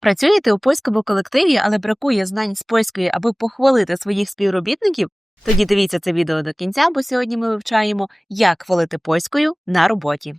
Працюєте у польському колективі, але бракує знань з польської, аби похвалити своїх співробітників? Тоді дивіться це відео до кінця, бо сьогодні ми вивчаємо, як хвалити польською на роботі.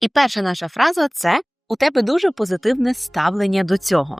І перша наша фраза це у тебе дуже позитивне ставлення до цього.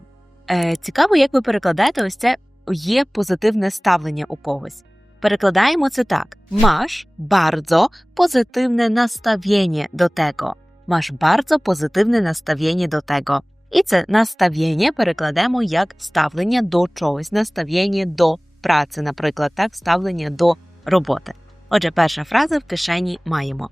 Е, цікаво, як ви перекладаєте ось це є позитивне ставлення у когось. Перекладаємо це так: masz bardzo pozytywne nastawienie do tego. Masz bardzo pozytywne nastawienie do tego. І це наставлення перекладемо як ставлення до чогось, наставлення до праці, наприклад, так, ставлення до роботи. Отже, перша фраза в кишені маємо.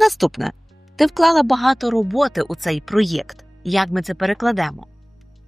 Наступне. Ти вклала багато роботи у цей проєкт. Як ми це перекладемо?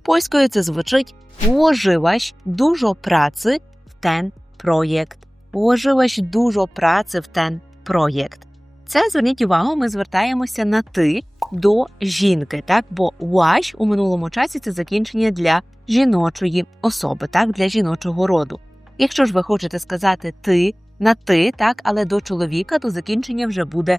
Польською це звучить вложиваś dużo pracy w ten projekt. Вложилась дуже праці в ten проєкт. Це зверніть увагу, ми звертаємося на ти до жінки, так? Бо «łaś» у минулому часі це закінчення для жіночої особи, так, для жіночого роду. Якщо ж ви хочете сказати ти на ти, так, але до чоловіка, то закінчення вже буде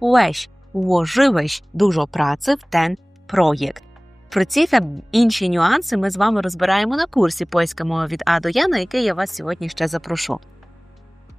«łeś». Вложилась дуже праці в ten проєкт. Про ці та інші нюанси ми з вами розбираємо на курсі польська мова від А до Я, на який я вас сьогодні ще запрошу.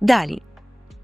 Dali.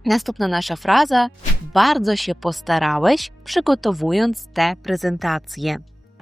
Następna nasza fraza. Bardzo się postarałeś, przygotowując tę prezentację.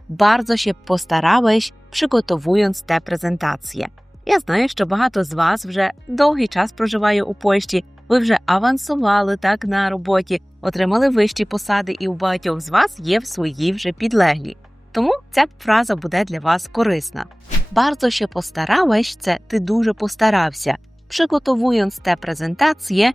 Bardzo się postarałeś, przygotowując tę презентацію. Я знаю, що багато з вас вже довгий час проживає у Польщі. Ви вже авансували так на роботі, отримали вищі посади, і у багатьох з вас є в свої вже підлеглі. Тому ця фраза буде для вас корисна. Bardzo się postarałeś – це ти дуже постарався przygotowując tę презентацію,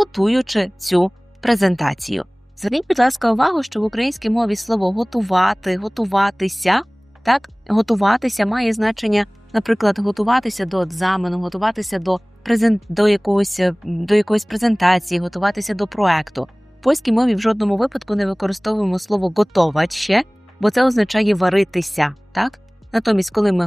готуючи цю презентацію. Зверніть, будь ласка, увагу, що в українській мові слово готувати, готуватися, так, готуватися має значення, наприклад, готуватися до екзамену, готуватися до презент, до якогось до якоїсь презентації, готуватися до проекту. В польській мові в жодному випадку не використовуємо слово готовать бо це означає варитися. Так? Натомість, коли ми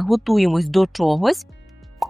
готуємось до чогось,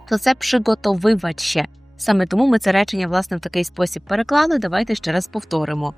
то це przygotowywać Саме тому ми це речення власне в такий спосіб переклали. Давайте ще раз повторимо.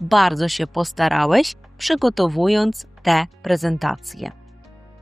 Bardzo się postarałeś, przygotowując tę презентацію.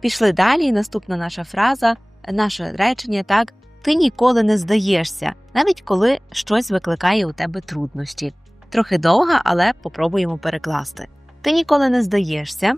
Пішли далі. Наступна наша фраза, наше речення так. Ти ніколи не здаєшся, навіть коли щось викликає у тебе труднощі. Трохи довга, але попробуємо перекласти. Ти ніколи не здаєшся,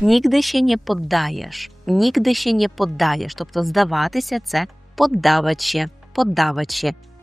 нігде ще не поддаєш, нігде ще не поддаєш. Тобто здаватися це poddawać się.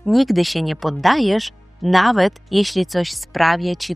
Nigdy się nie poddajesz, nawet jeśli coś sprawia ci.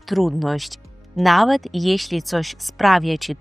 Nawet jeśli coś sprawia ci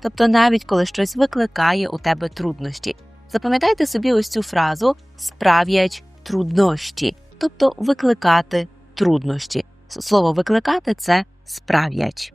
тобто навіть коли щось викликає у тебе труднощі. Запам'ятайте собі ось цю фразу справ'ять труднощі, тобто викликати труднощі. Слово викликати це справ'ять.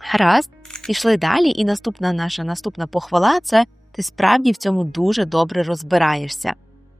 Гаразд, пішли далі, і наступна наша наступна похвала це ти справді в цьому дуже добре розбираєшся.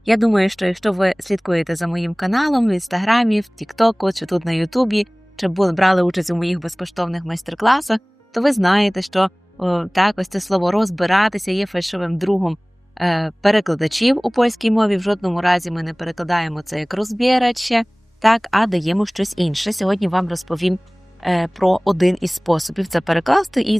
Я думаю, що якщо ви слідкуєте за моїм каналом в інстаграмі, в Тіктоку чи тут на Ютубі, чи брали участь у моїх безкоштовних майстер-класах, то ви знаєте, що о, так ось це слово розбиратися є фальшивим другом е, перекладачів у польській мові. В жодному разі ми не перекладаємо це як розбіраче, так, а даємо щось інше. Сьогодні вам розповім е, про один із способів це перекласти, і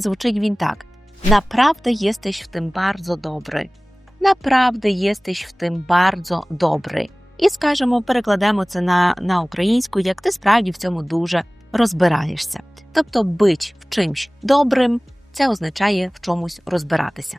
звучить він так. Naprawdę jesteś w tym bardzo dobry. Naprawdę jesteś в тим bardzo добрий. І скажемо, перекладемо це на, на українську, як ти справді в цьому дуже розбираєшся. Тобто, бить в чимсь добрим, це означає в чомусь розбиратися.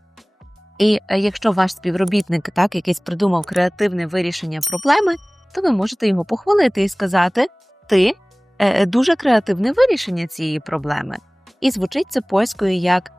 І е, якщо ваш співробітник так якийсь придумав креативне вирішення проблеми, то ви можете його похвалити і сказати: Ти е, дуже креативне вирішення цієї проблеми. І звучить це польською як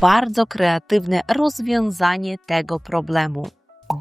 bardzo kreatywne rozwiązanie tego problemu.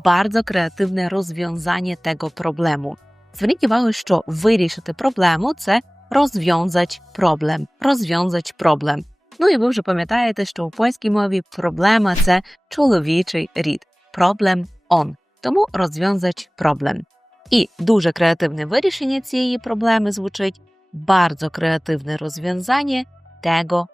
Bardzo kreatywne rozwiązanie tego problemu. Зверніть увагу, що вирішити проблему це розв'язати проблем. Розв'язати проблем. Ну і ви вже пам'ятаєте, що у польській мові проблема це чоловічий рід. Проблем он. Тому розв'язати проблем. І дуже креативне вирішення цієї проблеми звучить bardzo креативне розв'язання tego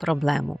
проблему.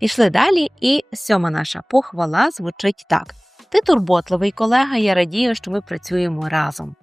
Пішли далі, і сьома наша похвала звучить так: Ти турботливий колега, я радію, що ми працюємо разом.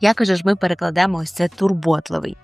Як же ж ми перекладемо ось це турботливий?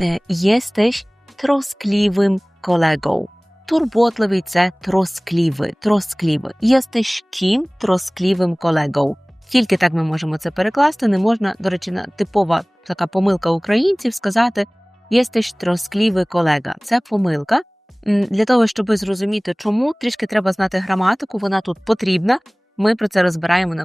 Е, Єстеш troskliwym kolegą. Турботливий це тросклівий, тросклівий. Єстеш ким тросклівим колегою. Тільки так ми можемо це перекласти. Не можна, до речі, типова така помилка українців сказати єстеш тросклівий колега. Це помилка. Для того, щоб зрозуміти, чому трішки треба знати граматику, вона тут потрібна. Ми про це розбираємо на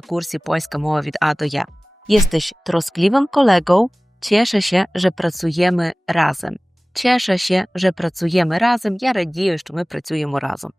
курсі польська мова від А до Я. Jesteś troskliwym kolegą. Cieszę się, że pracujemy razem. Cieszę się, że pracujemy разом. Я радію, що ми працюємо разом.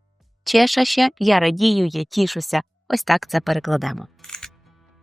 Cieszę się, я радію, я тішуся. Ось так це перекладемо.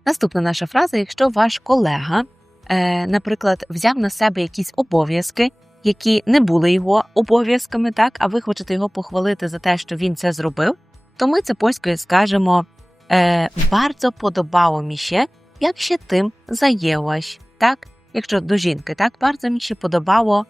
Наступна наша фраза: якщо ваш колега, е, наприклад, взяв на себе якісь обов'язки, які не були його обов'язками, так, а ви хочете його похвалити за те, що він це зробив, то ми це польською скажемо е, bardzo podobało mi się, jak się tym zajęłaś, так? Якщо до жінки, так, bardzo mi się podobało,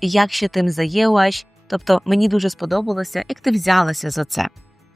як się тим zajęłaś, тобто мені дуже сподобалося, як ти взялася за це.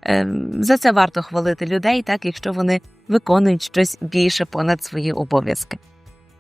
Ем, За це варто хвалити людей, так, якщо вони виконують щось більше понад свої обов'язки.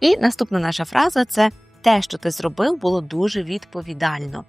І наступна наша фраза це те, що ти зробив, було дуже відповідально.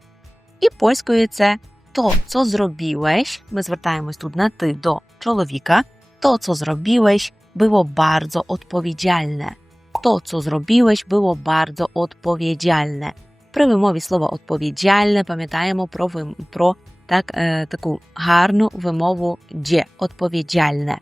І польською це то, co zrobiłeś, ми звертаємось тут на ти до чоловіка, to, co zrobiłeś, było bardzo odpowiedzialne. To, co zrobiłeś, było bardzo odpowiedzialne. При вимові слова odpowiedzialne пам'ятаємо про, про так, е, таку гарну вимову дє odpowiedzialne.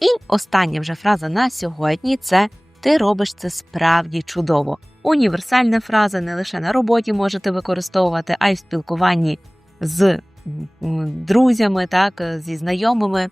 І остання вже фраза на сьогодні це ти робиш це справді чудово. Універсальна фраза не лише на роботі можете використовувати, а й в спілкуванні з друзями, так, зі знайомими.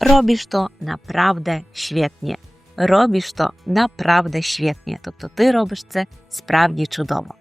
Робиш то naprawdę świetnie. Робиш то naprawdę świetnie. Тобто ти робиш це справді чудово.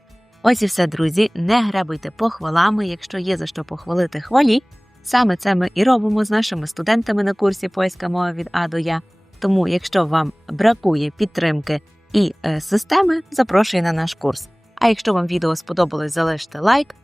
Ось і все, друзі. Не гребуйте похвалами, якщо є за що похвалити хвалі. Саме це ми і робимо з нашими студентами на курсі польська мова від А до Я. Тому, якщо вам бракує підтримки і е, системи, запрошую на наш курс. А якщо вам відео сподобалось, залиште лайк.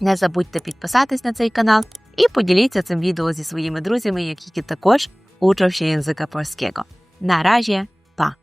Не забудьте підписатись на цей канал і поділіться цим відео зі своїми друзями, які також учать язика польського. На раzie, па!